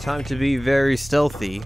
Time to be very stealthy.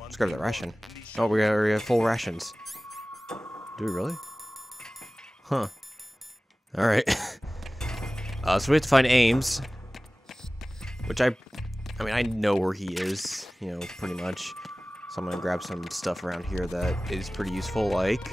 let's grab that ration. Oh, we got, we got full rations. Do we really? Huh. Alright. uh, so we have to find Ames. Which I... I mean, I know where he is, you know, pretty much. So I'm gonna grab some stuff around here that is pretty useful, like...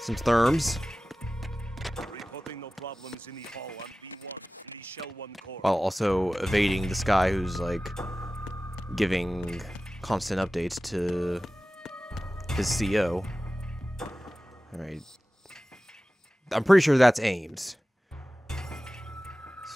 Some therms. While also evading this guy who's, like, giving constant updates to his CO. Alright. I'm pretty sure that's Ames.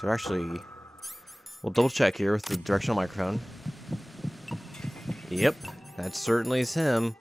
So actually, we'll double check here with the directional microphone. Yep, that certainly is him.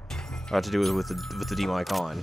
I have to do it with the with the D mic on.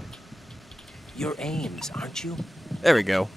You're Ames, aren't you? There we go.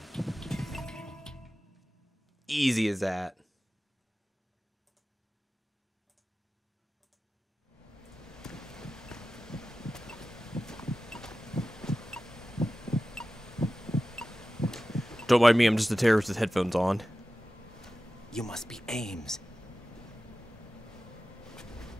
Easy as that. Don't mind me, I'm just a terrorist with headphones on. You must be Ames.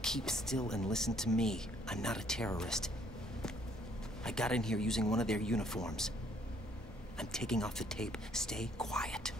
Keep still and listen to me. I'm not a terrorist. I got in here using one of their uniforms. I'm taking off the tape. Stay quiet.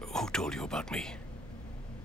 Who told you about me?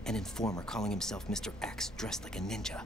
An informer calling himself Mr. X, dressed like a ninja.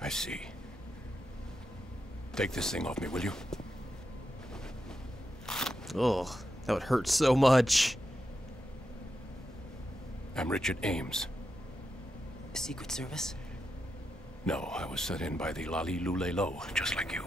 I see. Take this thing off me, will you? Ugh, that would hurt so much. I'm Richard Ames. Secret Service? No, I was sent in by the Lali Lule Lo, just like you.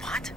What?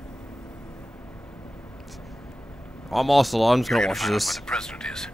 I'm also I'm just gonna watch find out this. where the president is.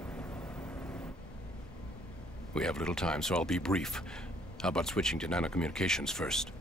We have little time, so I'll be brief. How about switching to nanocommunications first?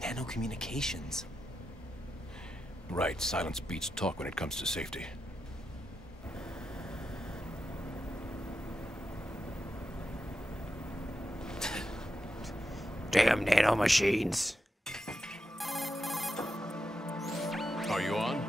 Nanocommunications? Right, silence beats talk when it comes to safety. Damn nano machines. Are you on?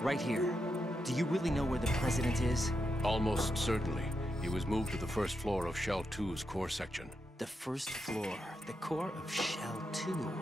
Right here. Do you really know where the president is? Almost certainly. He was moved to the first floor of Shell 2's core section. The first floor, the core of Shell 2.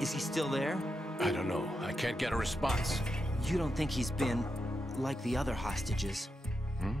Is he still there? I don't know. I can't get a response. You don't think he's been like the other hostages? Hmm?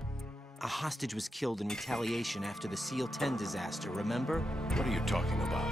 A hostage was killed in retaliation after the SEAL 10 disaster, remember? What are you talking about?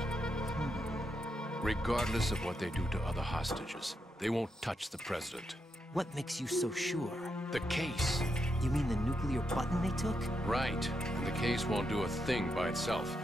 Regardless of what they do to other hostages, they won't touch the president. What makes you so sure? The case. You mean the nuclear button they took? Right. And the case won't do a thing by itself.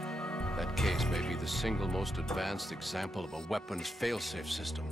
That case may be the single most advanced example of a weapons failsafe system.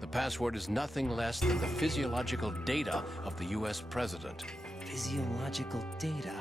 The password is nothing less than the physiological data of the US president. Physiological data.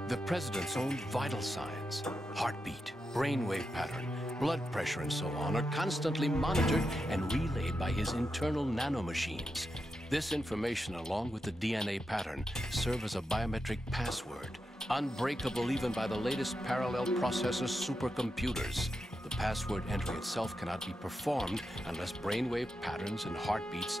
The president's own vital signs, heartbeat, brainwave pattern, blood pressure and so on are constantly monitored and relayed by his internal nanomachines. This information, along with the DNA pattern, serve as a biometric password, unbreakable even by the latest parallel processor supercomputers. The password entry itself cannot be performed unless brainwave patterns and heartbeats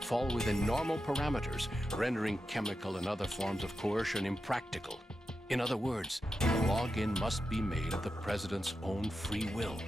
fall within normal parameters, rendering chemical and other forms of coercion impractical. In other words, the login must be made of the president's own free will.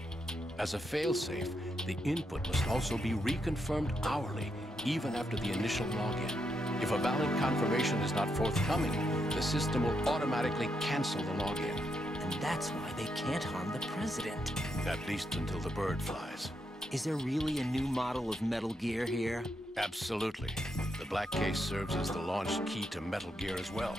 As a failsafe, the input must also be reconfirmed hourly, even after the initial login. If a valid confirmation is not forthcoming, the system will automatically cancel the login. And that's why they can't harm the president. At least until the bird flies. Is there really a new model of Metal Gear here? Absolutely. The black case serves as the launch key to Metal Gear as well.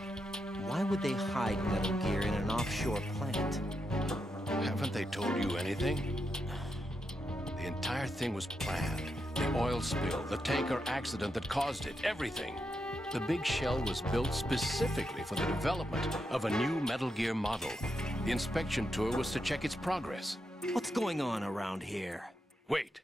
Why would they hide Metal Gear in an offshore plant? Haven't they told you anything? The entire thing was planned. The oil spill, the tanker accident that caused it, everything. The big shell was built specifically for the development of a new Metal Gear model. The inspection tour was to check its progress. What's going on around here? Wait.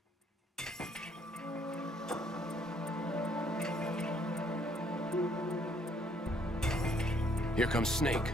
Here comes Snake.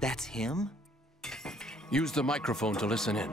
That's him? Use the microphone to listen in.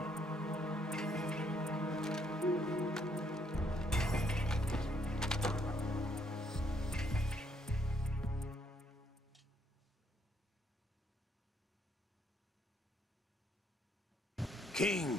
King,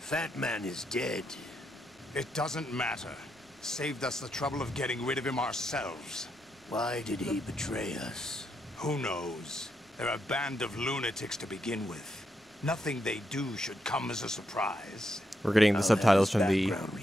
Fat Man is dead. It doesn't matter. Saved us the trouble of getting rid of him ourselves. Why did he betray us? Who knows? They're a band of lunatics to begin with. Nothing they do should come as a surprise. We're getting the I'll subtitles from the background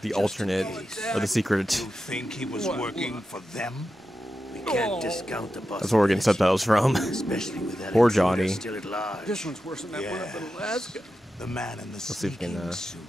the just alternate or the secret. You think he was working for them? We can't discount the That's where we're getting subtitles from. Especially with that Poor Johnny. still at large. This one's worse than that one up in Alaska. The man in the see if we can, uh, suit.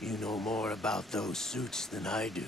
You know more about those suits than I do.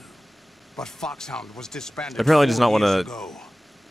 But Foxhound was disbanded Apparently does not wanna.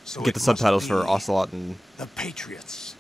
So Get the subtitles for Ocelot and The Patriots.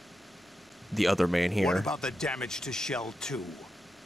The other man here. What about the damage to Shell 2?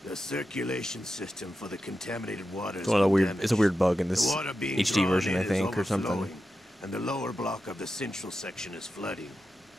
The circulation system for the contaminated water It's one of the weird. It's a weird bug in this water being HD version, I think, or something. overflowing, And the lower block of the central section is flooding.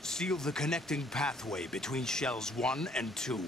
Seal the connecting pathway between Shells 1 and 2.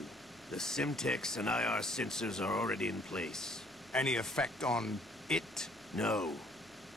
The Semtex and IR sensors are already in place. Any effect on it? No,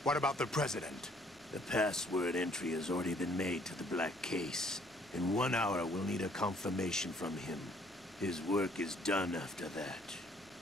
What about the President? the password entry has already been made to the black case. In one hour, we'll need a confirmation from him. His work is done after that.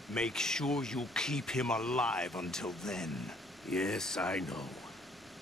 Make sure you keep him alive until then. Yes, I know.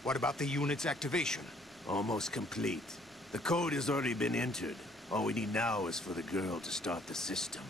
What about the unit's activation? Almost complete. The code has already been entered. All we need now is for the girl to start the system.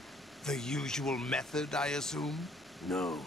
The usual method, I assume? No,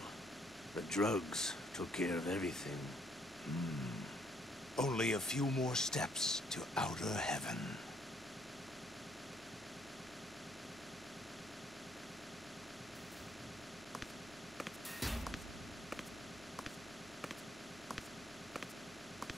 the drugs took care of everything. Hmm. Only a few more steps to outer heaven.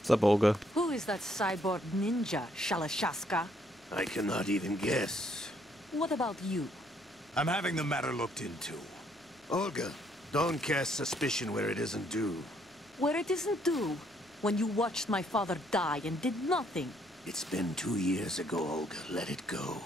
What's up, Olga? Who is that cyborg ninja, Shalashaska? I cannot even guess. What about you? I'm having the matter looked into. Olga, don't cast suspicion where it isn't due. Where it isn't due, when you watched my father die and did nothing. It's been two years ago, Olga. Let it go.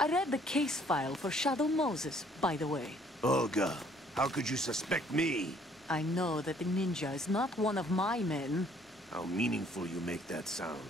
I read the case file for Shadow Moses, by the way. Olga, how could you suspect me? I know that the ninja is not one of my men. How meaningful you make that sound.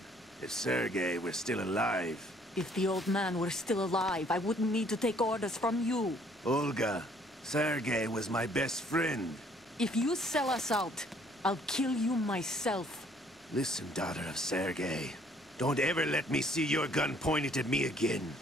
If Sergei were still alive... If the old man were still alive, I wouldn't need to take orders from you. Olga, Sergei was my best friend. If you sell us out, I'll kill you myself. Listen, daughter of Sergei. Don't ever let me see your gun pointed at me again.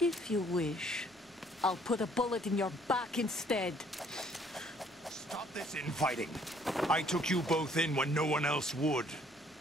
If you wish, I'll put a bullet in your back instead. Stop this infighting. I took you both in when no one else would.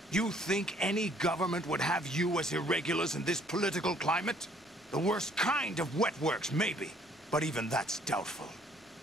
You think any government would have you as irregulars in this political climate? The worst kind of wet works, maybe. But even that's doubtful.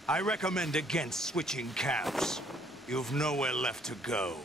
I recommend against switching camps. You've nowhere left to go.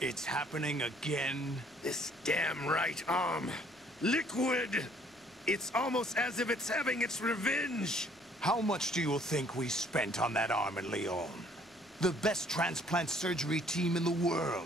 It's happening again. This damn right arm. Liquid! It's almost as if it's having its revenge. How much do you think we spent on that arm in Lyon? The best transplant surgery team in the world.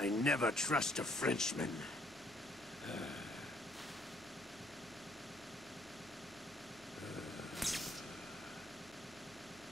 I never trust a Frenchman.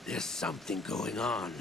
There's something going on.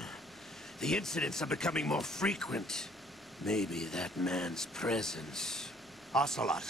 The incidents are becoming more frequent. Maybe that man's presence. Ocelot,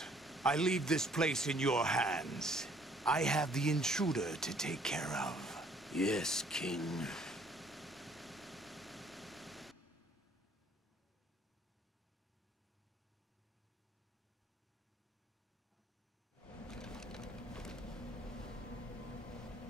I leave this place in your hands. I have the intruder to take care of. Yes, King.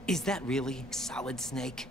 Is that really Solid Snake?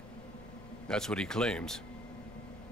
That's what he claims.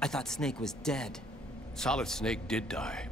I thought Snake was dead. Solid Snake did die.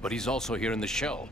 But he's also here in the shell.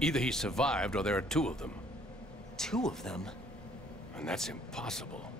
Either he survived or there are two of them. Two of them? And that's impossible.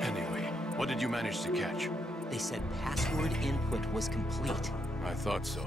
Anyway, what did you manage to catch? They said password input was complete. I thought so.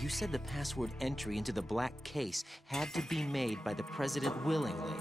You said the password entry into the black case had to be made by the President willingly.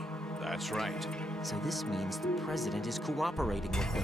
That's right. So this means the President is cooperating with them.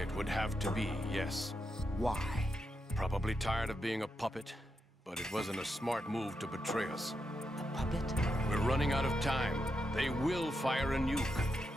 It would have to be, yes. Why? Probably tired of being a puppet, but it wasn't a smart move to betray us. A puppet? We're running out of time. They will fire a nuke.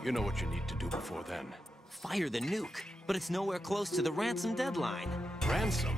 You know what you need to do before then. Fire the nuke, but it's nowhere close to the ransom deadline. Ransom?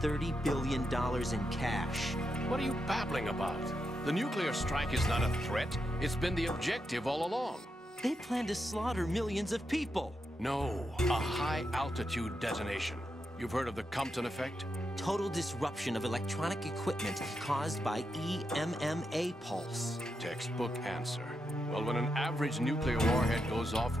$30 billion in cash. What are you babbling about? The nuclear strike is not a threat. It's been the objective all along. They plan to slaughter millions of people. No, a high-altitude detonation. You've heard of the Compton effect? Total disruption of electronic equipment caused by EMMA pulse. Textbook answer. Well, when an average nuclear warhead goes off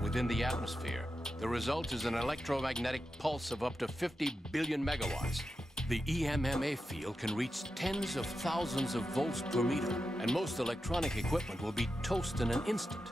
within the atmosphere, the result is an electromagnetic pulse of up to 50 billion megawatts. The EMMA field can reach tens of thousands of volts per meter, and most electronic equipment will be toast in an instant.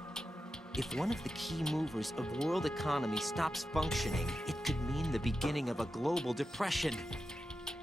If one of the key movers of world economy stops functioning, it could mean the beginning of a global depression.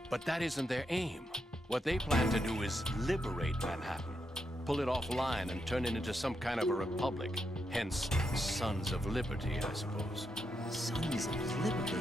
But that isn't their aim. What they plan to do is liberate Manhattan. Pull it offline and turn it into some kind of a republic. Hence, Sons of Liberty, I suppose. Sons of Liberty?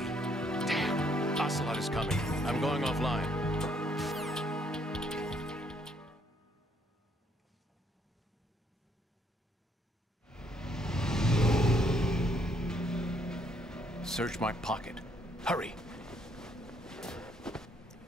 Damn! Ocelot is coming. I'm going offline. Search my pocket. Hurry!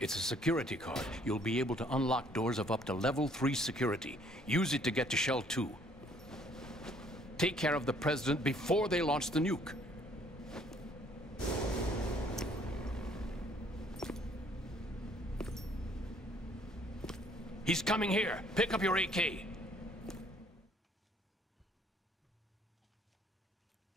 It's a security card. You'll be able to unlock doors of up to level 3 security. Use it to get to Shell 2. Take care of the President before they launch the nuke. He's coming here. Pick up your AK.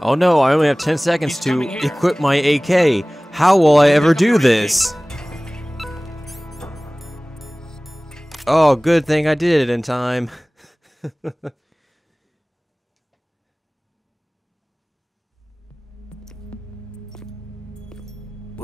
Oh no, I only have 10 seconds He's to equip my AK. How will I ever do this? Oh, good thing I did it in time.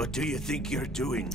What do you think you're doing?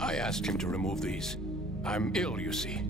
I asked him to remove these. I'm ill, you see.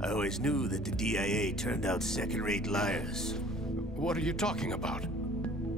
I always knew that the DIA turned out second-rate liars. What are you talking about?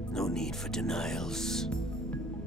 No need for denials.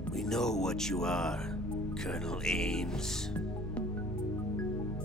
We know what you are, Colonel Ames.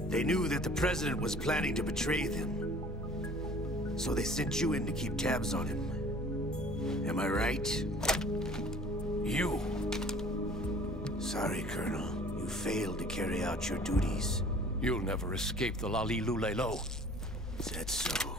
They knew that the President was planning to betray them. So they sent you in to keep tabs on him. Am I right? You. Sorry, Colonel. You failed to carry out your duties. You'll never escape the La-Li-Lu-Le-Lo. Is that so?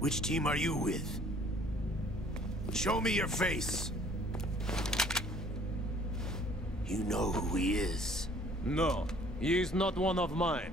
Which team are you with? Show me your face. You know who he is. No, he is not one of mine.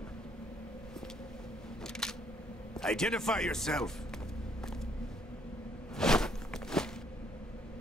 Identify yourself.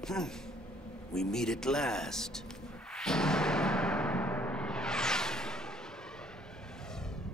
Hmm. We meet at last.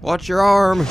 Watch your arm.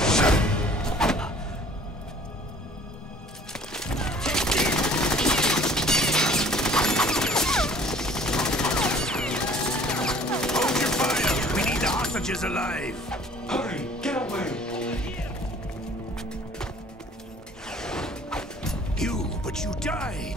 Died!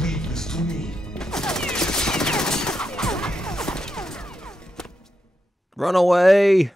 Leave this to me. Run away.